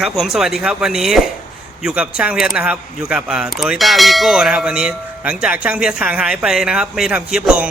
ครับผมสวัสดีครับวันนี้อยู่กับช่างเพชรนะครับ อยู่กับโตโยต้าวีโก้นะครับ วันนี้หลังจากช่างเพชรห่างหายไปนะครับ ไม่ทำคลิปลง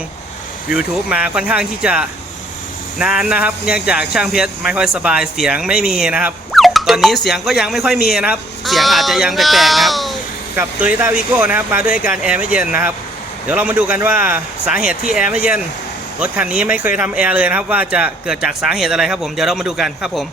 YouTube มาค่อนข้างที่จะนานนะครับ เนื่องจากช่างเพชรไม่ค่อยสบายเสียงไม่มีนะครับ ตอนนี้เสียงก็ยังไม่ค่อยมีนะครับ เสียงอาจจะยังแปลกๆนะครับ กับ t o y ต้าวีโก้นะครับมาด้วยการแอร์ไม่เย็นนะครับ เดี๋ยวเรามาดูกันว่าสาเหตุที่แอร์ไม่เย็นรถคันนี้ไม่เคยทำแอร์เลยนะครับ ว่าจะเกิดจากสาเหตุอะไรครับผมเดี๋ยวเรามาดูกันครับผม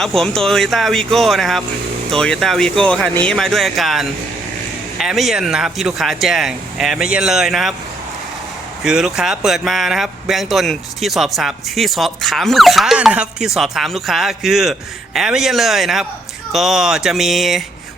ครับผมโตโยต้าวีโก้นะครับโตโยต้าวีโก้คันนี้มาด้วยอาการแอร์ไม่เย็นนะครับที่ลูกค้าแจ้งแอร์ไม่เย็นเลยนะครับ คือลูกค้าเปิดมานะครับเบื้องต้นที่สอบสอบที่สอบถามลูกค้านะครับ ที่สอบถามลูกค้าคือแอร์ไม่เย็นเลยนะครับ ก็จะมี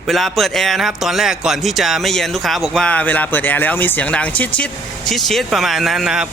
เวลาเปิดแอร์นะครับตอนแรกก่อนที่จะไม่เย็นลูกค้าบอกว่าเวลาเปิดแอร์แล้วมีเสียงดังชิดชิดชิดชิดประมาณนั้นนะครับ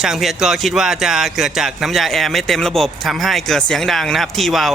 ช่างเพชรก็คิดว่าจะเกิดจากน้ำยาแอร์ไม่เต็มระบบทำให้เกิดเสียงดังนะครับที่วาล์ว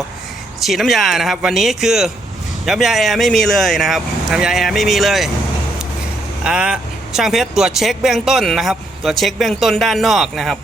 ฉีดน้ำยานะครับ วันนี้คือน้ำยาแอร์ไม่มีเลยนะครับน้ำยาแอร์ไม่มีเลยอ่าช่างเพชรตรวจเช็คเบื้องต้นนะครับ ตรวจเช็คเบื้องต้นด้านนอกนะครับ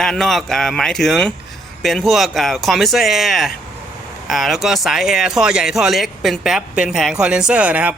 ด้านนอกอ่าหมายถึงเป็นพวกคอมเพรสเซอร์แอร์อ่าแล้วก็สายแอร์ท่อใหญ่ท่อเล็กเป็นแป๊บเป็นแผงคอนเดนเซอร์นะครับ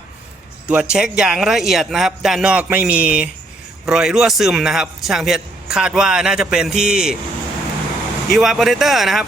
ตรวจเช็คอย่างละเอียดนะครับ ด้านนอกไม่มีรอยรั่วซึมนะครับ ช่างเพชรคาดว่าน่าจะเป็นที่ evaporator นะครับ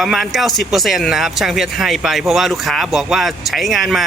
ประมาณ 90%นะครับช่างเพชรให้ไป เพราะว่าลูกค้าบอกว่าใช้งานมา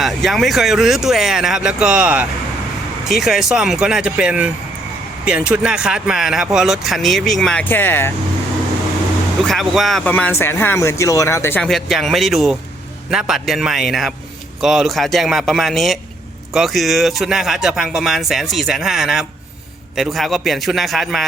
ายังไม่เคยรื้อตู้แอร์นะครับ แล้วก็ที่เคยซ่อมก็น่าจะเป็นเปลี่ยนชุดหน้าคัสมานะครับ เพราะว่ารถคันนี้วิ่งมาแค่ ลูกค้าบอกว่าประมาณแสนห้าหมื่นกิโลนะครับ แต่ช่างเพชรยังไม่ได้ดูหน้าปัดเดือนใหม่นะครับ ก็ลูกค้าแจ้งมาประมาณนี้ ก็คือชุดหน้าคัสจะพังประมาณแสนสี่แสนห้านะครับ แต่ลูกค้าก็เปลี่ยนชุดหน้าคัสมา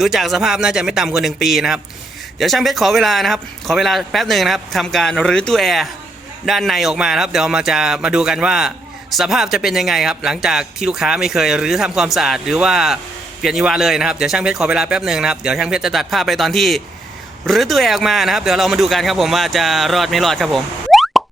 ดูจากสภาพน่าจะไม่ต่ำกว่าหนึ่งปีนะครับ เดี๋ยวช่างเพชรขอเวลานะครับ ขอเวลาแป๊บหนึ่งนะครับทำการรื้อตู้แอร์ด้านในออกมานะครับ เดี๋ยวมาจะมาดูกันว่าสภาพจะเป็นยังไงครับ หลังจากที่ลูกค้าไม่เคยรื้อทำความสะอาดหรือว่าเปลี่ยนอีวาเลยนะครับ เดี๋ยวช่างเพชรขอเวลาแป๊บหนึ่งนะครับ เดี๋ยวช่างเพชรจะตัดภาพไปตอนที่รื้อตู้แอร์ออกมานะครับ เดี๋ยวเรามาดูกันครับผมว่าจะรอดไม่รอดครับผม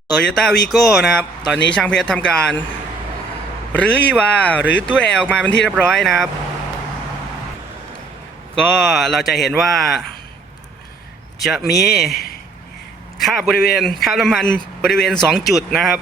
โตโยต้าวีโก้นะครับ ตอนนี้ช่างเพชรทำการรื้ออีวาหรือตู้แอร์ออกมาเป็นที่เรียบร้อยนะครับ ก็เราจะเห็นว่า จะมีค่าบริเวณค่าน้ำมันบริเวณ 2 จุดนะครับ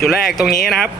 จุดแรกตรงนี้นะครับ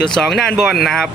จุด 2 ด้านบนนะครับ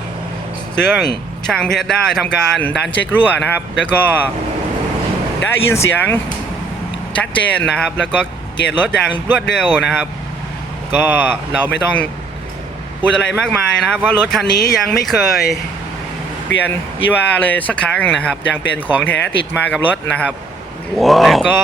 ซึ่งช่างเพชรได้ทำการดันเช็ครั่วนะครับ แล้วก็ได้ยินเสียงชัดเจนนะครับ แล้วก็เกตรถอย่างรวดเร็วนะครับ ก็เราไม่ต้องพูดอะไรมากมายนะครับ ว่ารถคันนี้ยังไม่เคย เปลี่ยนอีวาเลยสักครั้งนะครับยังเป็นของแท้ติดมากับรถนะครับแล้วก็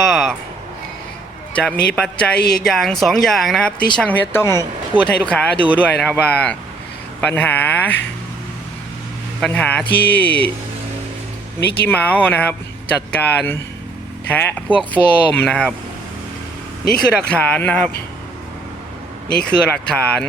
จะมีปัจจัยอีกอย่างสองอย่างนะครับ ที่ช่างเพชรต้องพูดให้ลูกค้าดูด้วยนะครับว่าปัญหา ปัญหาที่มิกกี้เมาส์นะครับ จัดการแทะพวกโฟมนะครับ นี่คือหลักฐานนะครับ นี่คือหลักฐาน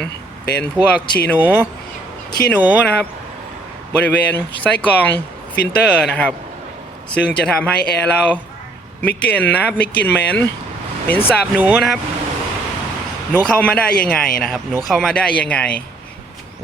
เป็นพวกชีหนูขี้หนูนะครับ บริเวณไส้กรองฟิลเตอร์นะครับ ซึ่งจะทำให้แอร์เรามีกลิ่นนะครับมีกลิ่นเหม็นเหม็นสาบหนูนะครับ หนูเข้ามาได้ยังไงนะครับ หนูเข้ามาได้ยังไง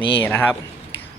นี่นะครับ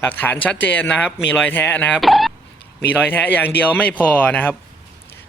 หลักฐานชัดเจนนะครับ มีรอยแท้นะครับ มีรอยแท้อย่างเดียวไม่พอนะครับ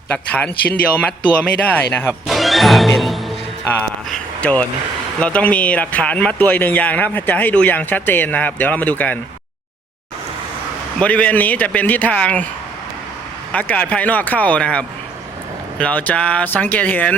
หลักฐานชิ้นเดียวมัดตัวไม่ได้นะครับอ่าเป็นอ่าโจรเราต้องมีหลักฐานมัดตัวอีกหนึ่งอย่างนะครับ จะให้ดูอย่างชัดเจนนะครับ เดี๋ยวเรามาดูกัน บริเวณนี้จะเป็นทิศทางอากาศภายนอกเข้านะครับ เราจะสังเกตเห็น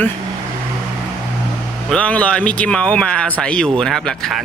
ร่องรอยมิกกี้เมาส์มาอาศัยอยู่นะครับ หลักฐาน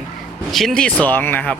ชิ้นที่สองนะครับ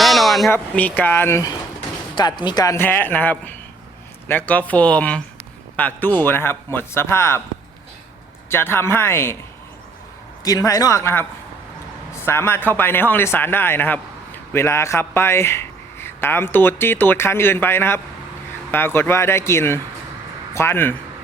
แน่นอนครับมีการกัดมีการแทะนะครับ แล้วก็โฟมปากตู้นะครับ หมดสภาพ จะทำให้กลินภายนอกนะครับ สามารถเข้าไปในห้องโดยสารได้นะครับ เวลาขับไป ตามตูดจี้ตูดคันอื่นไปนะครับ ปรากฏว่าได้กลิ่นควัน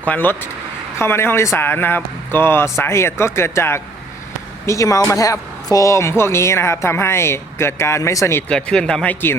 ควันรถเข้ามาในห้องโดยสารนะครับ ก็สาเหตุก็เกิดจากมิกกี้เมาส์มาแทะโฟมพวกนี้นะครับทำให้เกิดการไม่สนิทเกิดขึ้นทำให้กลิ่น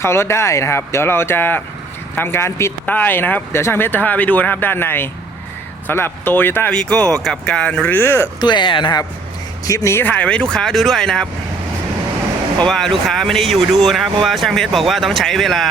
เข้ารถได้นะครับ เดี๋ยวเราจะทำการปิดใต้นะครับ เดี๋ยวช่างเพชรจะพาไปดูนะครับด้านในสำหรับโตโยต้าวีโก้กับการรื้อตู้แอร์นะครับ คลิปนี้ถ่ายไว้ลูกค้าดูด้วยนะครับ เพราะว่าลูกค้าไม่ได้อยู่ดูนะครับ เพราะว่าช่างเพชรบอกว่าต้องใช้เวลา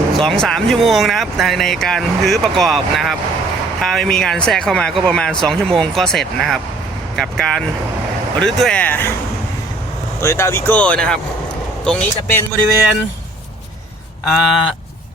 2-3 ชั่วโมงนะครับ ในในการรื้อประกอบนะครับ ถ้าไม่มีงานแทรกเข้ามาก็ประมาณ 2 ชั่วโมงก็เสร็จนะครับ กับการรื้อตัวแอร์โตโยต้าวิโก้นะครับ ตรงนี้จะเป็นบริเวณ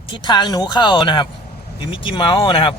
ทิศทางหนูเข้านะครับหรือมิกกี้เมาส์นะครับ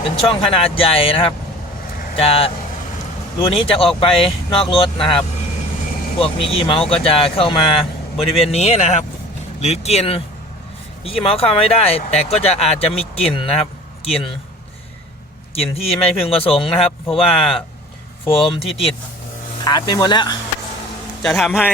เป็นช่องขนาดใหญ่นะครับ จะรูนี้จะออกไปนอกรถนะครับ พวกมิกกี้เมาส์ก็จะเข้ามาบริเวณนี้นะครับ หรือกินมิกกี้เมาส์เข้าไม่ได้ แต่ก็จะอาจจะมีกลิ่นนะครับกลิ่นกลิ่นที่ไม่พึงประสงค์นะครับ เพราะว่าโฟมที่ติดขาดไปหมดแล้ว จะทำให้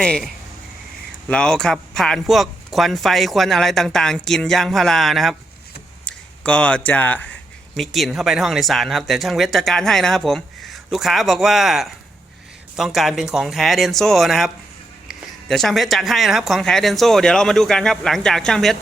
เราขับผ่านพวกควันไฟควันอะไรต่างๆกลิ่นยางพารานะครับ ก็จะมีกลิ่นเข้าไปในห้องโดยสารนะครับ แต่ช่างเวทจัดการให้นะครับผม ลูกค้าบอกว่า ต้องการเป็นของแท้เดนโซนะครับ เดี๋ยวช่างเพชรจัดให้นะครับของแท้เดนโซเดี๋ยวเรามาดูกันครับหลังจากช่างเพชร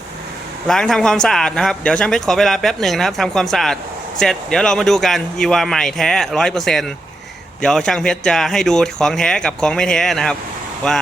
ล้างทำความสะอาดนะครับเดี๋ยวช่างเพชรขอเวลาแป๊บหนึ่งนะครับทำความสะอาดเสร็จเดี๋ยวเรามาดูกันอีวาใหม่แท้ร้อยเปอร์เซ็นต์เดี๋ยวช่างเพชรจะให้ดูของแท้กับของไม่แท้นะครับ ว่า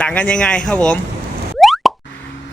ต่างกันยังไงครับผม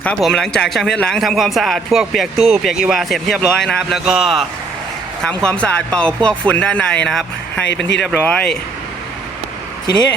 ครับผมหลังจากช่างเพชรล้างทำความสะอาดพวกเปียกตู้เปียกอีวาเสร็จเรียบร้อยนะครับ แล้วก็ทำความสะอาดเป่าพวกฝุ่นด้านในนะครับ ให้เป็นที่เรียบร้อย ทีนี้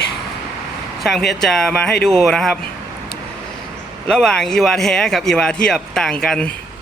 ช่างเพชรจะมาให้ดูนะครับ ระหว่างอีวาแท้กับอีวาเทียบต่างกัน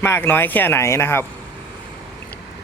มากน้อยแค่ไหนนะครับ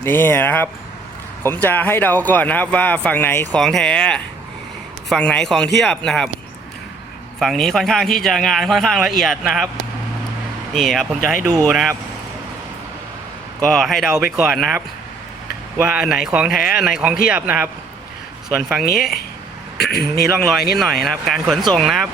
นี่นะครับ ผมจะให้เดาก่อนนะครับว่าฝั่งไหนของแท้ ฝั่งไหนของเทียบนะครับ ฝั่งนี้ค่อนข้างที่จะงานค่อนข้างละเอียดนะครับ นี่ครับผมจะให้ดูนะครับ ก็ให้เดาไปก่อนนะครับ ว่าอันไหนของแท้อันไหนของเทียบนะครับ ส่วนฝั่งนี้ มีร่องรอยนิดหน่อยนะครับ การขนส่งนะครับ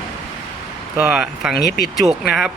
ก็ฝั่งนี้ปิดจุกนะครับ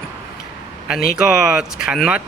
อันนี้ก็ขันน็อต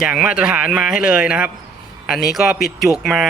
อย่างมาตรฐานมาให้เลยนะครับ อันนี้ก็ปิดจุกมา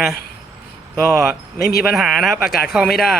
ก็ไม่มีปัญหานะครับ อากาศเข้าไม่ได้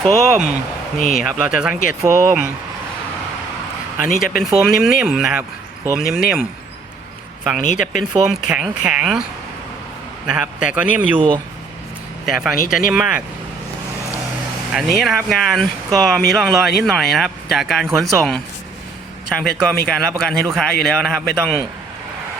โฟมนี่ครับเราจะสังเกตโฟม อันนี้จะเป็นโฟมนิ่มๆนะครับ โฟมนิ่มๆฝั่งนี้จะเป็นโฟมแข็งๆนะครับ แต่ก็นิ่มอยู่ แต่ฝั่งนี้จะนิ่มมาก อันนี้นะครับงานก็มีร่องรอยนิดหน่อยนะครับ จากการขนส่ง ช่างเพชรก็มีการรับประกันให้ลูกค้าอยู่แล้วนะครับ ไม่ต้อง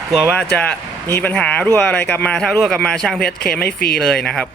กลัวว่าจะมีปัญหารั่วอะไรกลับมา ถ้ารั่วกลับมาช่างเพชรเคลมไม่ฟรีเลยนะครับ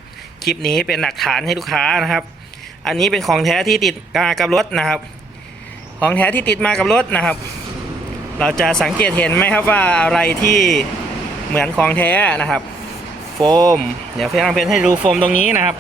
คลิปนี้เป็นหลักฐานให้ลูกค้านะครับ อันนี้เป็นของแท้ที่ติดมากับรถนะครับ ของแท้ที่ติดมากับรถนะครับ เราจะสังเกตเห็นไหมครับว่าอะไรที่เหมือนของแท้นะครับ โฟม เดี๋ยวช่างเพชรให้ดูโฟมตรงนี้นะครับ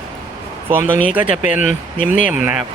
โฟมตรงนี้ก็จะเป็นนิ่มๆนะครับ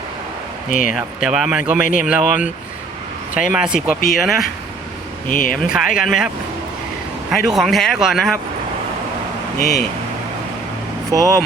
นี่ครับ แต่ว่ามันก็ไม่นิ่มแล้วมันใช้มาสิบกว่าปีแล้วนะ นี่มันคล้ายกันไหมครับ ให้ดูของแท้ก่อนนะครับ นี่ โฟม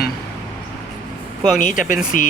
พวกนี้จะเป็นสี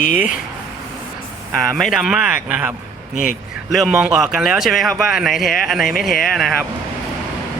อ่าไม่ดำมากนะครับ นี่เริ่มมองออกกันแล้วใช่ไหมครับว่าอันไหนแท้อันไหนไม่แท้นะครับ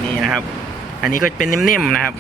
นี่นะครับ อันนี้ก็เป็นนิ่มๆนะครับ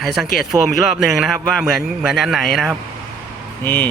ให้สังเกตโฟมอีกรอบหนึ่งนะครับ ว่าเหมือนเหมือนอันไหนนะครับ นี่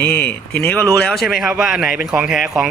นี่ทีนี้ก็รู้แล้วใช่ไหมครับว่าอันไหนเป็นของแท้ของ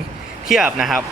เทียบนะครับ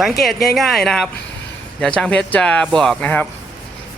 สังเกตง่าย ๆนะครับ เดี๋ยวช่างเพชรจะบอกนะครับ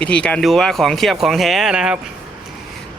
วิธีการดูว่าของเทียบของแท้นะครับ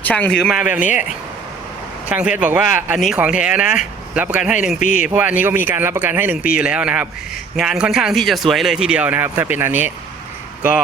ช่างถือมาแบบนี้ ช่างเพชรบอกว่าอันนี้ของแท้นะรับประกันให้หนึ่งปี เพราะว่าอันนี้ก็มีการรับประกันให้หนึ่งปีอยู่แล้วนะครับ งานค่อนข้างที่จะสวยเลยทีเดียวนะครับ ถ้าเป็นอันนี้ ก็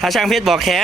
ถ้าช่างเพชรบอกแท้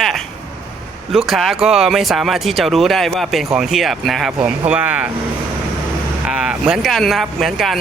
ลูกค้าก็ไม่สามารถที่จะรู้ได้ว่าเป็นของเทียบนะครับผมเพราะว่าเหมือนกันนะครับเหมือนกัน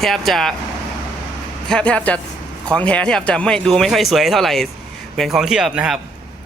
แทบจะแทบแทบจะของแท้แทบจะไม่ดูไม่ค่อยสวยเท่าไหร่เหมือนของเทียบนะครับ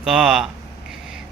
ก็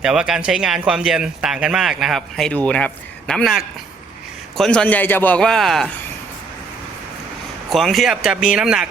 แต่ว่าการใช้งานความเย็นต่างกันมากนะครับ ให้ดูนะครับ น้ำหนัก คนส่วนใหญ่จะบอกว่า ของเทียบจะมีน้ำหนัก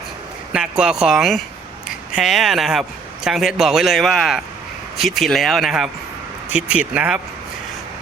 หนักกว่าของแท้นะครับ ช่างเพชรบอกไว้เลยว่า คิดผิดแล้วนะครับ คิดผิดนะครับ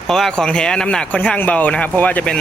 เพราะว่าของแท้น้ำหนักค่อนข้างเบานะครับ เพราะว่าจะเป็น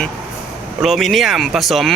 โลมิเนียมผสม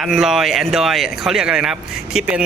อันลอยแอนดรอยเขาเรียกอะไรนะครับ ที่เป็น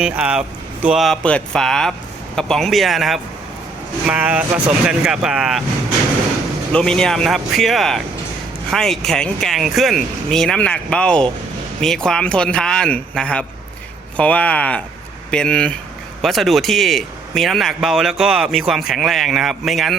ตัวเปิดฝากระป๋องเบียร์นะครับ มาผสมกันกับโลมิเนียมนะครับ เพื่อให้แข็งแกร่งขึ้น มีน้ำหนักเบา มีความทนทานนะครับ เพราะว่าเป็นวัสดุที่ มีน้ำหนักเบาแล้วก็มีความแข็งแรงนะครับ ไม่งั้น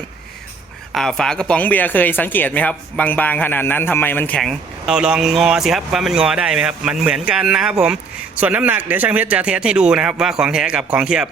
ฝากระป๋องเบียร์เคยสังเกตไหมครับ บางๆขนาดนั้นทำไมมันแข็ง เราลองงอสิครับว่ามันงอได้ไหมครับ มันเหมือนกันนะครับผม ส่วนน้ำหนักเดี๋ยวช่างเพชรจะเทสให้ดูนะครับว่าของแท้กับของเทียบ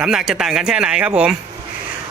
น้ำหนักจะต่างกันแค่ไหนครับผม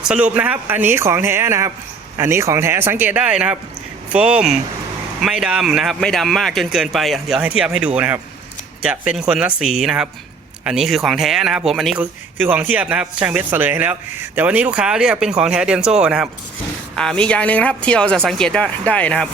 สรุปนะครับ อันนี้ของแท้นะครับ อันนี้ของแท้สังเกตได้นะครับ โฟมไม่ดำนะครับ ไม่ดำมากจนเกินไป เดี๋ยวให้เทียบให้ดูนะครับ จะเป็นคนละสีนะครับ อันนี้คือของแท้นะครับ ผมอันนี้คือคือของเทียบนะครับ ช่างเพชรเสลยให้แล้ว แต่วันนี้ลูกค้าเรียกเป็นของแท้เดนโซนะครับอ่ามีอย่างหนึ่งนะครับที่เราจะสังเกตได้ได้นะครับ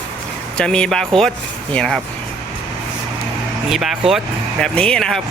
จะมีบาร์โค้ดนี่นะครับ มีบาร์โค้ดแบบนี้นะครับ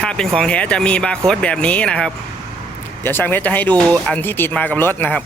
ถ้าเป็นของแท้จะมีบาร์โค้ดแบบนี้นะครับ เดี๋ยวช่างเพชรจะให้ดูอันที่ติดมากับรถนะครับ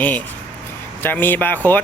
นี่จะมีบาร์โค้ด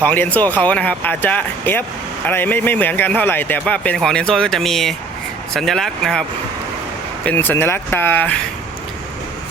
ของเดนโซเขานะครับ อาจจะ F อะไรไม่ไม่เหมือนกันเท่าไหร่ แต่ว่าเป็นของเดนโซก็จะมีสัญลักษณ์นะครับ เป็นสัญลักษณ์ตา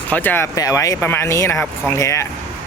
เขาจะแปะไว้ประมาณนี้นะครับของแท้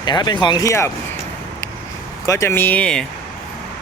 แต่ถ้าเป็นของเทียบ ก็จะมี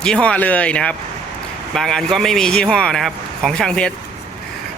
ยี่ห้อเลยนะครับ บางอันก็ไม่มียี่ห้อนะครับ ของช่างเพชร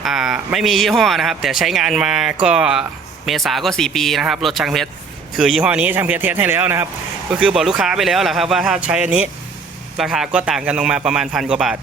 อ่าไม่มียี่ห้อนะครับ แต่ใช้งานมาก็เมษาก็ 4 ปีนะครับรถช่างเพชรคือยี่ห้อนี้ช่างเพชรเทสให้แล้วนะครับ ก็คือบอกลูกค้าไปแล้วแหละครับว่าถ้าใช้อันนี้ ราคาก็ต่างกันลงมาประมาณพันกว่าบาท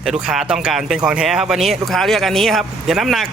แต่ลูกค้าต้องการเป็นของแท้ครับวันนี้ลูกค้าเรียกอันนี้ครับเดี๋ยวน้ำหนัก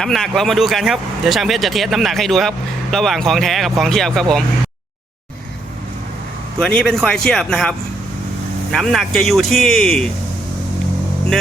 น้ำหนักเรามาดูกันครับเดี๋ยวช่างเพชรจะเทสน้ำหนักให้ดูครับ ระหว่างของแท้กับของเทียบครับผม ตัวนี้เป็นควายเทียบนะครับ น้ำหนักจะอยู่ที่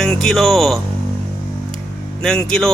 1กิโล1กิโล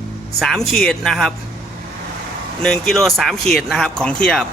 3ขีดนะครับ1กิโล3ขีดนะครับของเทียบ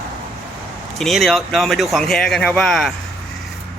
ทีนี้เดี๋ยวเรามาดูของแท้กันครับว่า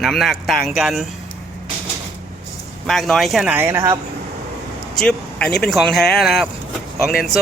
น้ำหนักต่างกัน มากน้อยแค่ไหนนะครับจึ๊บอันนี้เป็นของแท้นะครับ ของเดนโซ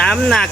น้ำหนัก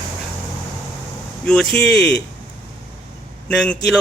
อยู่ที่1กิโล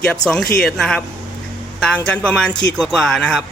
เกือบ2ขีดนะครับ ต่างกันประมาณขีดกว่าๆนะครับ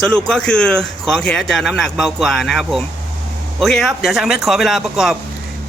สรุปก็คือของแท้จะน้ำหนักเบากว่านะครับผม โอเคครับ เดี๋ยวช่างเพชรขอเวลาประกอบ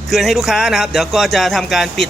คืนให้ลูกค้านะครับ เดี๋ยวก็จะทำการปิด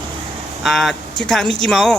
ทิศทางมิกกี้เมาส์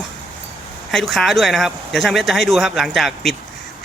ให้ลูกค้าด้วยนะครับ เดี๋ยวช่างเพชรจะให้ดูครับ หลังจากปิด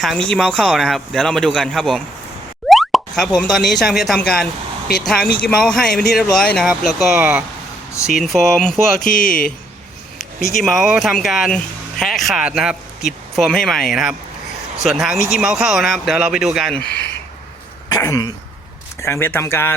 ทางมิกกี้เมาส์เข้านะครับ เดี๋ยวเรามาดูกันครับผม ครับผมตอนนี้ช่างเพชรทำการปิดทางมิกกี้เมาส์ให้เป็นที่เรียบร้อยนะครับ แล้วก็ซีนโฟมพวกที่มิกกี้เมาส์ทำการแทะขาดนะครับ ติดโฟมให้ใหม่นะครับ ส่วนทางมิกกี้เมาส์เข้านะครับ เดี๋ยวเราไปดูกัน ทางเพชรทำการ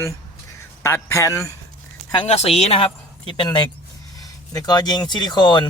ตัดแผ่นทั้งกระสีนะครับ ที่เป็นเหล็ก แล้วก็ยิงซิลิโคน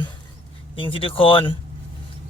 ยิงซิลิโคน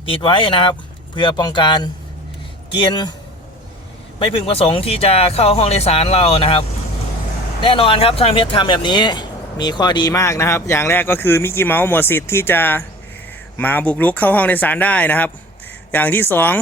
ติดไว้นะครับ เพื่อป้องกันกิน ไม่พึงประสงค์ที่จะเข้าห้องโดยสารเรานะครับ แน่นอนครับช่างเพชรทำแบบนี้มีข้อดีมากนะครับ อย่างแรกก็คือมิกกี้เมาส์หมดสิทธิ์ที่จะมาบุกรุกเข้าห้องโดยสารได้นะครับ อย่างที่สอง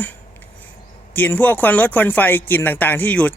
กลิ่นพวกควันรถควันไฟกลิ่นต่างๆ ที่อยู่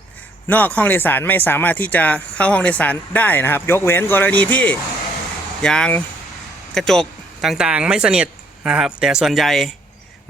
นอกห้องโดยสารไม่สามารถที่จะเข้าห้องโดยสารได้นะครับ ยกเว้นกรณีที่อย่าง กระจกต่างๆ ไม่สนิทนะครับ แต่ส่วนใหญ่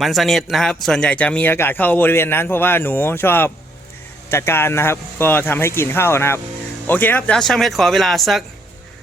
มันสนิทนะครับ ส่วนใหญ่จะมีอากาศเข้าบริเวณนั้น เพราะว่าหนูชอบจัดการนะครับ ก็ทำให้กลิ่นเข้านะครับ โอเคครับเดี๋ยวช่างเพชรขอเวลาสัก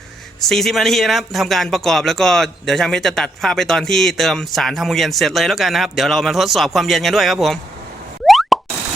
40 นาทีนะครับทำการประกอบแล้วก็เดี๋ยวช่างเพชรจะตัดภาพไปตอนที่เติมสารทำความเย็นเสร็จเลยแล้วกันนะครับ เดี๋ยวเรามาทดสอบความเย็นกันด้วยครับผม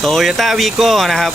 โตโยต้าวีโก้นะครับ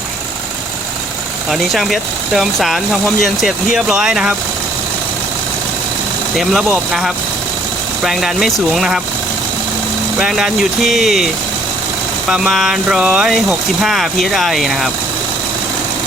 ตอนนี้ช่างเพชรเติมสารทำความเย็นเสร็จเรียบร้อยนะครับ เต็มระบบนะครับ แรงดันไม่สูงนะครับ แรงดันอยู่ที่ประมาณ 165 psi นะครับ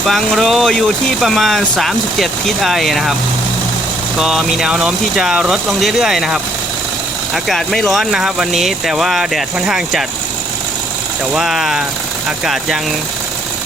ฟังโรอยู่ที่ประมาณ 37 psi นะครับ ก็มีแนวโน้มที่จะลดลงเรื่อยๆนะครับ อากาศไม่ร้อนนะครับ วันนี้แต่ว่าแดดค่อนข้างจัด แต่ว่าอากาศยัง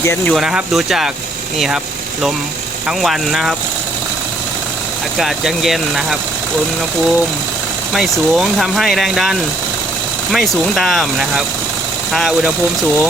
เย็นอยู่นะครับ ดูจากนี่ครับ ลมทั้งวันนะครับ อากาศยังเย็นนะครับ อุณหภูมิไม่สูงทำให้แรงดันไม่สูงตามนะครับ ถ้าอุณหภูมิสูง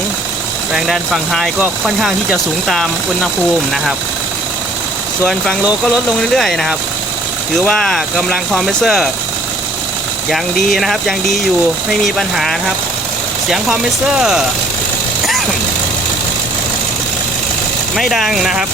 แรงดันฝั่งไฮก็ค่อนข้างที่จะสูงตามอุณหภูมินะครับ ส่วนฝั่งโลก็ลดลงเรื่อยๆนะครับ ถือว่ากำลังคอมเพรสเซอร์ยังดีนะครับยังดีอยู่ไม่มีปัญหานะครับ เสียงคอมเพรสเซอร์ไม่ดังนะครับ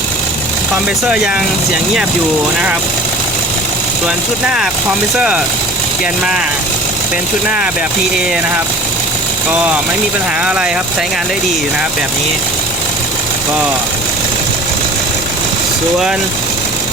คอมเพรสเซอร์ยังเสียงเงียบอยู่นะครับ ส่วนชุดหน้าคอมเพรสเซอร์เปลี่ยนมาเป็นชุดหน้าแบบ PA นะครับ ก็ไม่มีปัญหาอะไรครับใช้งานได้ดีอยู่นะครับ แบบนี้ ก็ ส่วน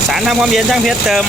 สารทำความเย็นช่างเพชรเติม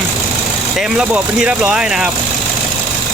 เต็มระบบเป็นที่เรียบร้อยนะครับ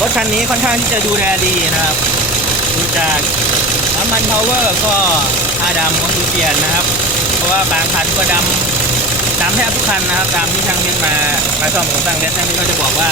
รถคันนี้ค่อนข้างที่จะดูแลดีนะครับดูจากน้ำมันพาวเวอร์ก็อาดำก็คือเปลี่ยนนะครับ เพราะว่าบางคันก็ดำ ดำแทบทุกคันนะครับ ตามที่ช่างเพชรมามาซ่อมของช่างเพชรช่างเพชรก็จะบอกว่า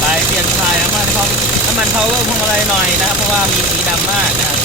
ไปเปลี่ยนถ่ายน้ำมันเขาน้ำมันเขาก็พวงมาลัยหน่อยนะครับ เพราะว่ามีสีดำมากนะครับ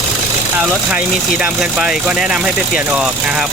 ถ้ารถไทยมีสีดำเกินไป ก็แนะนำให้ไปเปลี่ยนออกนะครับ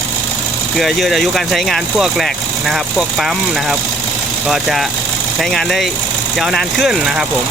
เพื่อยืดอายุการใช้งานพวกแหลกนะครับ พวกปั๊มนะครับ ก็จะใช้งานได้ยาวนานขึ้นนะครับผม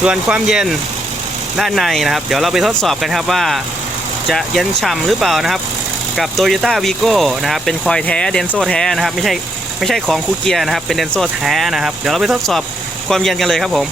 ส่วนความเย็นด้านในนะครับ เดี๋ยวเราไปทดสอบกันครับว่า จะเย็นฉ่ำหรือเปล่านะครับ กับ Toyota Vigo นะครับ เป็นคอยแท้เดนโซแท้นะครับ ไม่ใช่ไม่ใช่ของคูเกียนะครับ เป็นเดนโซแท้นะครับ เดี๋ยวเราไปทดสอบความเย็นกันเลยครับผม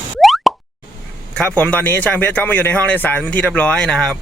ครับผมตอนนี้ช่างเพชรก็มาอยู่ในห้องโดยสารเป็นที่เรียบร้อยนะครับ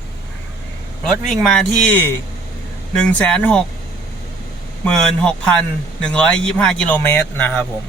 รถวิ่งมาที่หนึ่งแสนหกหมื่นหกพันหนึ่งร้อยยี่ห้ากิโลเมตรนะครับผม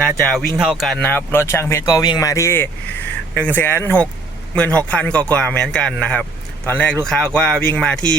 น่าจะวิ่งเท่ากันนะครับ รถช่างเพชรก็วิ่งมาที่หนึ่งแสนหกหมื่นหกพันกว่าๆเหมือนกันนะครับ ตอนแรกลูกค้าบอกว่าวิ่งมาที่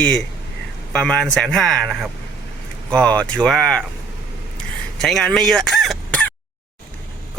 ประมาณแสนห้านะครับ ก็ถือว่า ใช้งานไม่เยอะ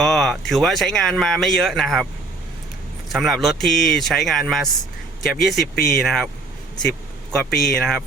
ก็ถือว่าใช้งานมาไม่เยอะนะครับสำหรับรถที่ใช้งานมาเกือบ20 ปีนะครับ 10 กว่าปีนะครับ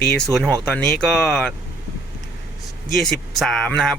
ปี 06 ตอนนี้ก็ 23 นะครับ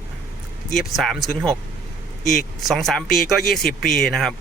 23 06 อีก 2-3 ปีก็ 20 ปีนะครับ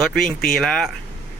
รถวิ่งปีละ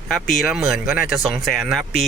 ถ้าปีละหมื่นก็น่าจะสองแสนนะปี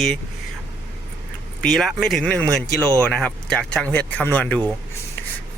ปีละไม่ถึงหนึ่งหมื่นกิโลนะครับ จากช่างเพชรคำนวณดู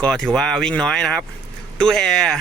ก็ถือว่าวิ่งน้อยนะครับ ตู้แอร์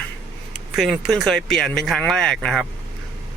เพิ่งเพิ่งเคยเปลี่ยนเป็นครั้งแรกนะครับ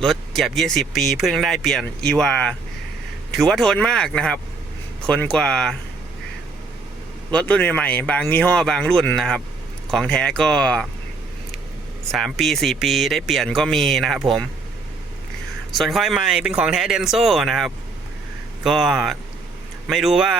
รถเก็บยี่สิบปี เพิ่งได้เปลี่ยนอีวาถือว่าทนมากนะครับ ทนกว่ารถรุ่นใหม่ๆบางยี่ห้อบางรุ่นนะครับ ของแท้ก็สามปีสี่ปีได้เปลี่ยนก็มีนะครับผม ส่วนค่อยใหม่เป็นของแท้เดนโซนะครับ ก็ ไม่รู้ว่า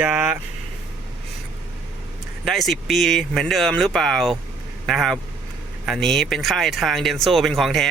จะได้ 10 ปีเหมือนเดิมหรือเปล่านะครับ อันนี้เป็นค่ายทางเดนโซเป็นของแท้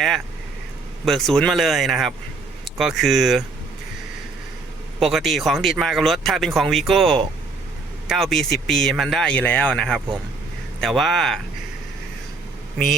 เบิกศูนย์มาเลยนะครับ ก็คือ ปกติของติดมากับรถ ถ้าเป็นของวีโก้9ปี 10 ปีมันได้อยู่แล้วนะครับผม แต่ว่ามี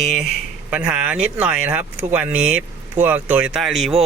ปัญหานิดหน่อยนะครับ ทุกวันนี้พวก t o y ต้ารีโว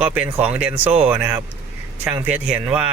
ก็เป็นของเดนโซนะครับ ช่างเพชรเห็นว่า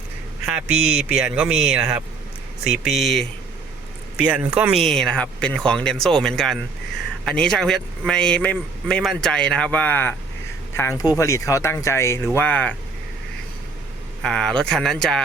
5 ปีเปลี่ยนก็มีนะครับ 4 ปี เปลี่ยนก็มีนะครับ เป็นของเดนโซเหมือนกัน อันนี้ช่างเพชรไม่ไม่ไม่มั่นใจนะครับว่าทางผู้ผลิตเขาตั้งใจหรือว่าอ่ารถคันนั้นจะ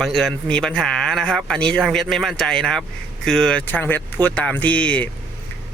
บังเอิญมีปัญหานะครับ อันนี้ช่างเพชรไม่มั่นใจนะครับ คือช่างเพชรพูดตามที่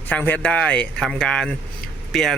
ช่างเพชรได้ทำการเปลี่ยน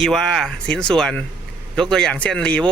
อีวาสินส่วน ยกตัวอย่างเช่น r ีโว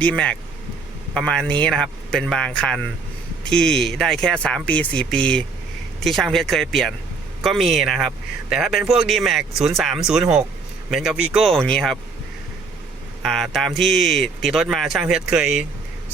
ดีแม็กประมาณนี้นะครับ เป็นบางคันที่ได้แค่ 3 ปี 4 ปี ที่ช่างเพชรเคยเปลี่ยนก็มีนะครับ แต่ถ้าเป็นพวก d m a x 0306 เหมือนกับ Vigo อย่างนี้ครับาตามที่ติดรถมาช่างเพชรเคย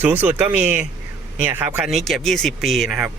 สูงสุดก็มีเนี่ยครับคันนี้เก็บ 20 ปีนะครับ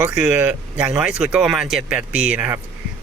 ก็คืออย่างน้อยสุดก็ประมาณ 7-8 ปีนะครับ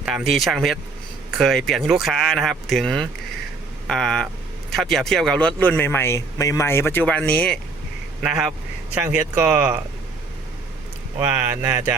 ตามที่ช่างเพชรเคยเปลี่ยนให้ลูกค้านะครับถึงอ่า ถ้าเปรียบเทียบกับรถรุ่นใหม่ๆใหม่ ๆ ปัจจุบันนี้นะครับ ช่างเพชรก็ว่าน่าจะ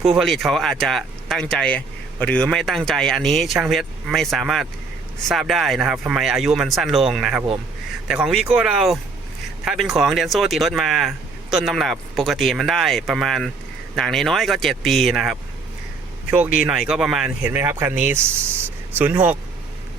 ผู้ผลิตเขาอาจจะตั้งใจหรือไม่ตั้งใจอันนี้ช่างเพชรไม่สามารถทราบได้นะครับทำไมอายุมันสั้นลงนะครับผม แต่ของวีโก้เราถ้าเป็นของเดนโซติดรถมาต้นตำรับปกติมันได้ประมาณหนังน้อยก็ 7 ปีนะครับ โชคดีหน่อยก็ประมาณเห็นไหมครับ คันนี้ 06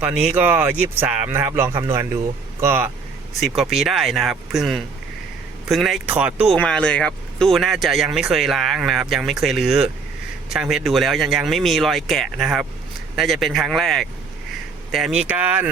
ตอนนี้ก็23นะครับ ลองคำนวณดูก็10กว่าปีได้นะครับเพิ่งเพิ่งได้ถอดตู้มาเลยครับ ตู้น่าจะยังไม่เคยล้างนะครับ ยังไม่เคยรื้อช่างเพชรดูแล้วยังยังไม่มีรอยแกะนะครับ น่าจะเป็นครั้งแรก แต่มีการ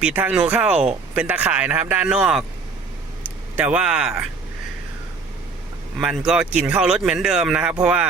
ปิดทางหนูเข้าเป็นตะข่ายนะครับด้านนอก แต่ว่า มันก็กลิ่นเข้ารถเหมือนเดิมนะครับ เพราะว่า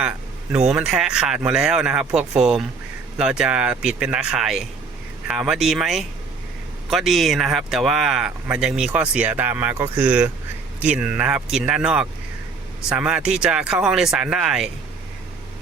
หนูมันแทะขาดหมดแล้วนะครับ พวกโฟม เราจะปิดเป็นตาข่าย ถามว่าดีไหม ก็ดีนะครับ แต่ว่ามันยังมีข้อเสียตามมาก็คือกลิ่นนะครับกลิ่นด้านนอก สามารถที่จะเข้าห้องโดยสารได้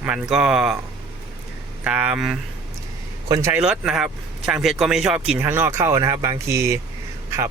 มันก็ตามคนใช้รถนะครับ ช่างเพชรก็ไม่ชอบกลิ่นข้างนอกเข้านะครับ บางทีขับ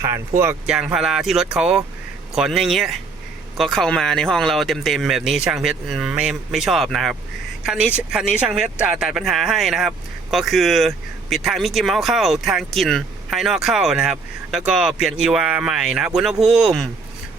ผ่านพวกยางพาราที่รถเขาขนอย่างเงี้ยก็เข้ามาในห้องเราเต็มๆแบบนี้ช่างเพชรไม่ไม่ชอบนะครับคันนี้คันนี้ช่างเพชรตัดปัญหาให้นะครับ ก็คือ ปิดทางมิกกี้เมาส์เข้าทางกลิ่นภายนอกเข้านะครับ แล้วก็เปลี่ยนอีวาใหม่นะครับอุณหภูมิ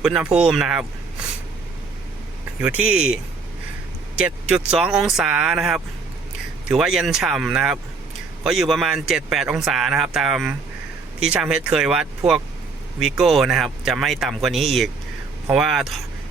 อุณหภูมินะครับ อยู่ที่ 7.2 องศานะครับ ถือว่าเย็นฉ่ำนะครับ ก็อยู่ประมาณ 7-8 องศานะครับ ตามที่ช่างเพชรเคยวัดพวกวีโก้นะครับ จะไม่ต่ำกว่านี้อีก เพราะว่า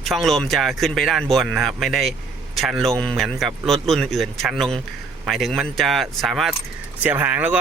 ช่องลมจะขึ้นไปด้านบนนะครับ ไม่ได้ชันลงเหมือนกับรถรุ่นอื่น ชันลงหมายถึงมันจะสามารถ เสียบหางแล้วก็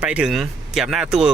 ไปถึงเกียบหน้าตู้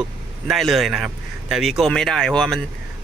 ได้เลยนะครับ แต่วีโก้ไม่ได้เพราะว่ามัน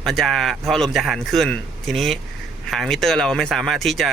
มันจะท่อลมจะหันขึ้น ทีนี้หางมิเตอร์เราไม่สามารถที่จะ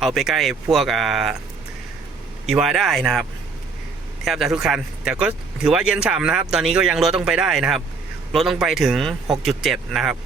เอาไปใกล้พวกอีวาได้นะครับแทบจะทุกคัน แต่ก็ถือว่าเย็นฉ่ำนะครับ ตอนนี้ก็ยังลดต้องไปได้นะครับลดต้องไปถึง 6.7 นะครับ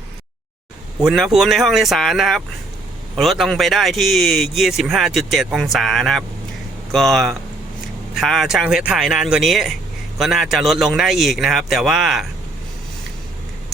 อุณหภูมิในห้องโดยสารนะครับลดต้องไปได้ที่ 25.7 องศานะครับ ก็ ถ้าช่างเพชรถ่ายนานกว่านี้ ก็น่าจะลดลงได้อีกนะครับ แต่ว่า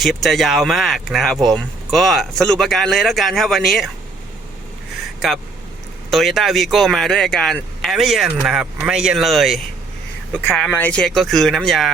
คลิปจะยาวมากนะครับผม ก็สรุปอาการเลยแล้วกันครับวันนี้ กับโตโยต้าวีโก้มาด้วยอาการแอร์ไม่เย็นนะครับ ไม่เย็นเลย ลูกค้ามาเช็คก็คือน้ำยา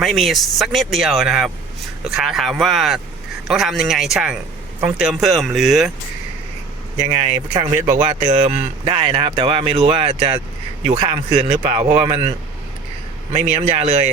ไม่มีสักนิดเดียวนะครับ ลูกค้าถามว่าต้องทำยังไงช่างต้องเติมเพิ่มหรือยังไงช่างเพชรบอกว่าเติมได้นะครับ แต่ว่าไม่รู้ว่าจะ อยู่ข้ามคืนหรือเปล่า เพราะว่ามันไม่มีน้ำยาเลย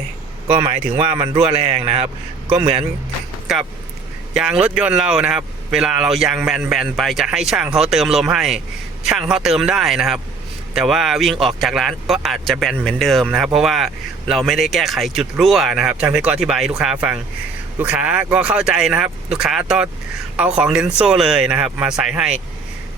ก็หมายถึงว่ามันรั่วแรงนะครับ ก็เหมือนกับยางรถยนต์เรานะครับ เวลาเรายางแบนๆไปจะให้ช่างเขาเติมลมให้ ช่างเขาเติมได้นะครับ แต่ว่าวิ่งออกจากร้านก็อาจจะแบนเหมือนเดิมนะครับ เพราะว่าเราไม่ได้แก้ไขจุดรั่วนะครับ ช่างเพชรก็อธิบายให้ลูกค้าฟังลูกค้าก็เข้าใจนะครับ ลูกค้าต้องเอาของเดนโซเลยนะครับ มาใส่ให้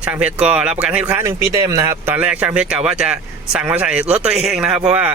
ช่างเพชรก็รับประกันให้ลูกค้าหนึ่งปีเต็มนะครับ ตอนแรกช่างเพชรกล่าวว่าจะสั่งมาใส่รถตัวเองนะครับ เพราะว่า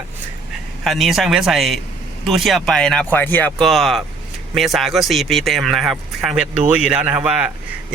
อันนี้ช่างเพชรใส่ตู้เทียบไปนะครับคอยเทียบก็เมษาก็ 4 ปีเต็มนะครับ ช่างเพชรดูอยู่แล้วนะครับว่า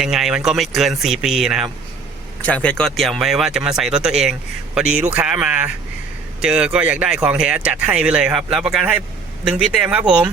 ยังไงมันก็ไม่เกิน 4 ปีนะครับ ช่างเพชรก็เตรียมไว้ว่าจะมาใส่รถตัวเอง พอดีลูกค้ามา เจอก็อยากได้ของแท้จัดให้ไปเลยครับรับประกันให้หนึ่งปีเต็มครับผม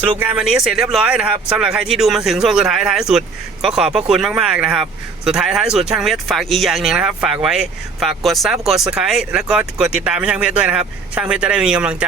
สรุปงานวันนี้เสร็จเรียบร้อยนะครับสำหรับใครที่ดูมาถึงช่วงสุดท้ายท้ายสุด ก็ขอบพระคุณมากๆนะครับ สุดท้ายท้ายสุดช่างเพชรฝากอีกอย่างหนึ่งนะครับ ฝากไว้ฝากกดซับกดสไครต์แล้วก็กดติดตามช่างเพชรด้วยนะครับ ช่างเพชรจะได้มีกำลังใจ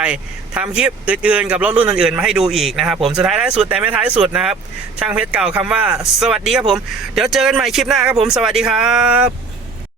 ทำคลิปอื่นๆ กับรถรุ่นอื่นๆมาให้ดูอีกนะครับ ผมสุดท้ายท้ายสุดแต่ไม่ท้ายสุดนะครับ ช่างเพชรเก่าคำว่า สวัสดีครับผม เดี๋ยวเจอกันใหม่คลิปหน้าครับผมสวัสดีครับ